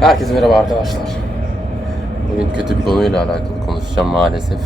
Herkese merhaba arkadaşlar. Bugün kötü bir konuyla alakalı konuşacağım maalesef.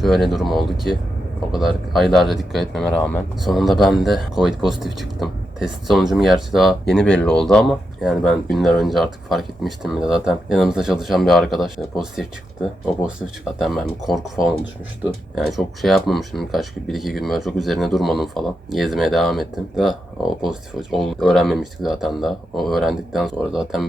Şöyle durum oldu ki o kadar aylarca dikkat etmeme rağmen sonunda ben de Covid pozitif çıktım. Test sonucum gerçi daha yeni belli oldu ama yani ben günler önce artık fark etmiştim bile zaten yanımızda çalışan bir arkadaş e, pozitif çıktı. O pozitif çıktı zaten ben bir korku falan oluşmuştu. Yani çok şey yapmamışım birkaç gün, bir iki gün böyle çok üzerine durmadım falan. Gezmeye devam ettim. Da o pozitif ol- öğrenmemiştik zaten daha. O öğrendikten sonra zaten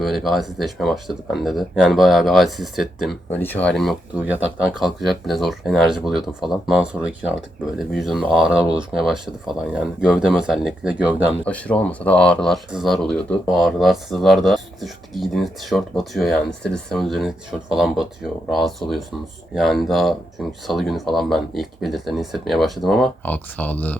böyle bir halsizleşme başladı bende de. Yani bayağı bir halsiz hissettim. Böyle hiç halim yoktu. Yataktan kalkacak bile zor enerji buluyordum falan. Ondan sonraki artık böyle vücudumda ağrılar oluşmaya başladı falan yani. Gövdem özellikle gövdemde aşırı olmasa da ağrılar, sızılar oluyordu. O ağrılar, sızılar da üstü şu giydiğiniz tişört batıyor yani. İster istemez üzeriniz tişört falan batıyor. Rahatsız oluyorsunuz. Yani daha çünkü salı günü falan ben ilk belirtilerini hissetmeye başladım ama Halk Sağlığı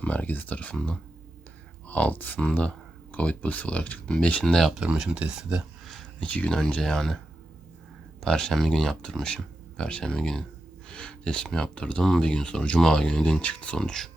Merkezi tarafından altısında Covid pozitif olarak çıktım. Beşinde yaptırmışım testi de. iki gün önce yani. Perşembe günü yaptırmışım. Perşembe günü testimi yaptırdım. Bir gün sonra Cuma günü dün çıktı sonuç.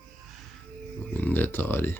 Bugün de tarih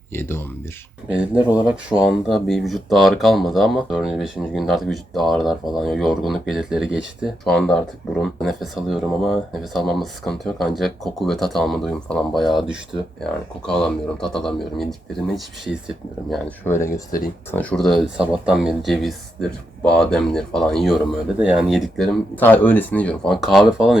7-11. Belirtiler olarak şu anda bir vücutta ağrı kalmadı ama 4. 5. günde artık vücutta ağrılar falan yorgunluk belirtileri geçti. Şu anda artık burun nefes alıyorum ama nefes almamda sıkıntı yok ancak koku ve tat alma duyum falan bayağı düştü. Yani koku alamıyorum, tat alamıyorum. Yediklerimde hiçbir şey hissetmiyorum yani. Şöyle göstereyim. Sana şurada sabahtan beri cevizdir, bademdir falan yiyorum öyle de yani yediklerim ta öylesini yiyorum falan. Kahve falan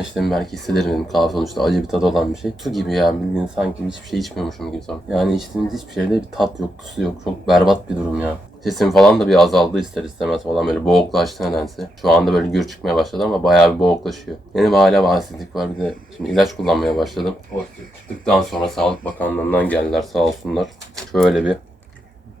içtim belki hissederim dedim. Kahve sonuçta acı bir tadı olan bir şey. Su gibi ya bildiğin sanki hiçbir şey içmiyormuşum gibi sonra. Yani içtiğimiz hiçbir şeyde bir tat yok, tusu yok. Çok berbat bir durum ya. Sesim falan da bir azaldı ister istemez falan böyle boğuklaştı nedense. Şu anda böyle gür çıkmaya başladı ama bayağı bir boğuklaşıyor. Benim hala bir halsizlik var bir de şimdi ilaç kullanmaya başladım. Pozitif çıktıktan sonra Sağlık Bakanlığı'ndan geldiler sağ olsunlar. Şöyle bir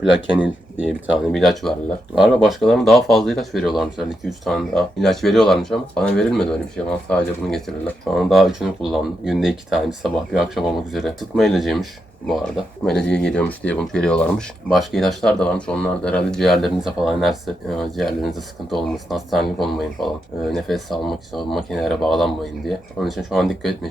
Plakenil diye bir tane bir ilaç verdiler. Galiba başkalarına daha fazla ilaç veriyorlarmış. Yani 2-3 tane daha ilaç veriyorlarmış ama bana verilmedi öyle bir şey. Bana sadece bunu getirirler. Şu an daha üçünü kullandım. Günde iki tane bir sabah bir akşam olmak üzere. Sıtma ilacıymış bu arada. İlacı geliyormuş diye bunu veriyorlarmış. Başka ilaçlar da varmış. Onlar da herhalde ciğerlerinize falan inerse e, ciğerlerinize sıkıntı olmasın. Hastanelik olmayın falan. E, nefes almak için makinelere bağlanmayın diye. Onun için şu an dikkat etmeye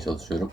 çalışıyorum.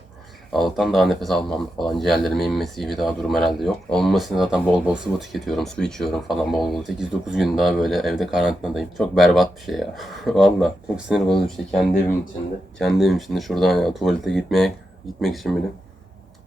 Allah'tan daha nefes almamda falan ciğerlerime inmesi gibi daha durum herhalde yok. Olmasın zaten bol bol sıvı tüketiyorum, su içiyorum falan bol bol. 8-9 gün daha böyle evde karantinadayım. Çok berbat bir şey ya. Valla çok sinir bozucu bir şey kendi evimin içinde. Kendi evim içinde şuradan ya tuvalete gitmeye gitmek için bile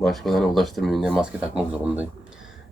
başkalarına ulaştırmayayım diye maske takmak zorundayım.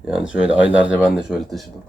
Yani şöyle aylarca ben de şöyle taşıdım.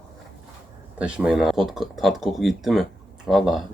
Taşımayın ha. Tat, tat koku gitti mi? Valla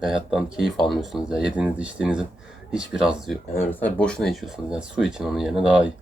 hayattan keyif almıyorsunuz ya. Yediğiniz içtiğinizin hiçbir hazzı yok. Yani öyle sadece boşuna içiyorsunuz. Yani su için onun yerine daha iyi.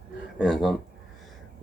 En azından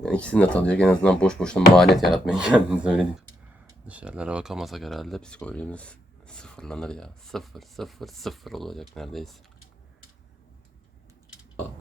yani ikisini de tadı. En azından boş boşuna maliyet yaratmayın kendinize öyle değil. Dışarılara bakamasak herhalde psikolojimiz sıfırlanır ya. Sıfır, sıfır, sıfır olacak neredeyse.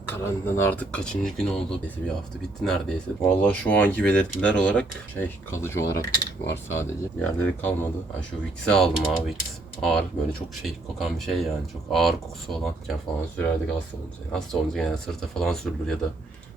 Karantinadan artık kaçıncı gün oldu? Neredeyse bir hafta bitti neredeyse. Vallahi şu anki belirtiler olarak şey kalıcı olarak var sadece. Yerleri kalmadı. Ben şu Vicks'i aldım abi Vicks. Ağır böyle çok şey kokan bir şey yani. Çok ağır kokusu olan. Falan sürerdik hasta olunca. Yani hasta olunca genelde sırta falan sürülür ya da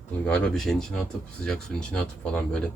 bunu galiba bir şeyin içine atıp sıcak suyun içine atıp falan böyle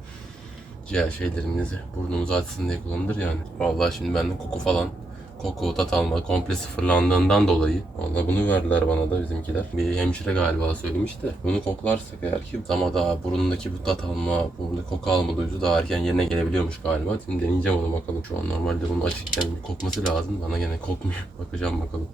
ciğer şeylerimizi burnumuzu açsın diye kullanılır yani. Vallahi şimdi bende koku falan koku, tat alma komple sıfırlandığından dolayı Vallahi bunu verdiler bana da bizimkiler. Bir hemşire galiba söylemiş de bunu koklarsak eğer ki ama daha burundaki bu tat alma, burundaki koku alma duyusu daha erken yerine gelebiliyormuş galiba. Şimdi deneyeceğim onu bakalım. Şu an normalde bunun açıkken bir kokması lazım. Bana gene kokmuyor. Bakacağım bakalım.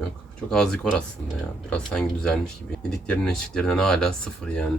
Yok. Çok azlık var aslında ya. Biraz sanki düzelmiş gibi. Yediklerinin eşiklerinden hala sıfır yani.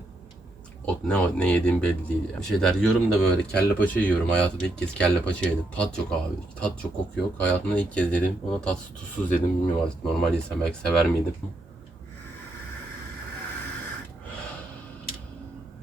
O ne, ne yediğim belli değil ya. Bir şeyler yiyorum da böyle kelle paça yiyorum. Hayatımda ilk kez kelle paça yedim. Tat yok abi. Tat çok koku yok. Hayatımda ilk kez yedim. Ona tatsız tuzsuz dedim. Bilmiyorum artık normal yesem belki sever miydim.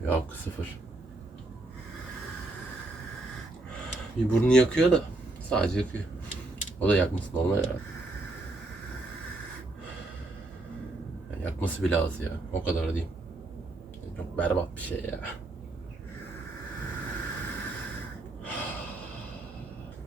Yok sıfır. Bir burnu yakıyor da sadece yakıyor. O da yakması normal herhalde. Yani yakması bile az ya. O kadar diyeyim. Çok berbat bir şey ya.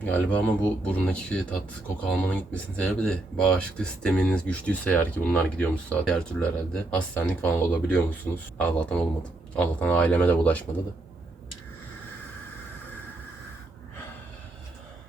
Galiba ama bu burundaki tat koku almanın gitmesinin sebebi de bağışıklık sisteminiz güçlüyse eğer ki bunlar gidiyormuş zaten diğer türlü herhalde hastanelik falan olabiliyor musunuz? Allah'tan olmadı. Allah'tan aileme de bulaşmadı da.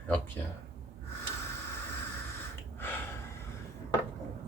Yok ya.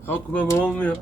Be ne olmuyor?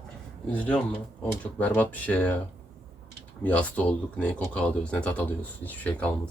Üzülüyorum lan. Oğlum çok berbat bir şey ya. Bir hasta olduk. Ne koku alıyoruz ne tat alıyoruz. Hiçbir şey kalmadı.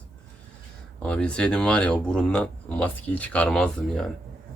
Ama bilseydim var ya o burundan maskeyi çıkarmazdım yani.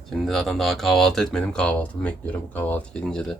Şimdi zaten daha kahvaltı etmedim. Kahvaltımı bekliyorum. Bu kahvaltı gelince de.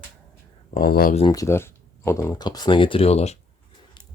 Vallahi bizimkiler odanın kapısına getiriyorlar.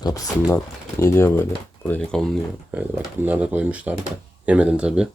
Kapısından geliyor böyle. Buraya konuluyor. Öyle bak bunlar da koymuşlar da. Yemedim tabi.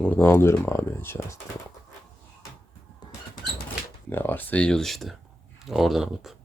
Buradan alıyorum abi içerisinde. Ne varsa yiyoruz işte. Oradan alıp.